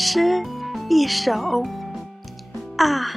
诗一首。啊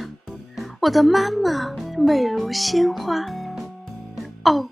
我的妈妈美如鲜花。哦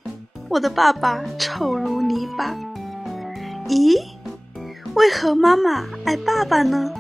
我的爸爸丑如泥巴。咦为何妈妈爱爸爸呢？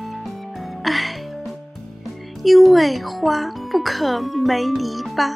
唉因为花不可没泥巴。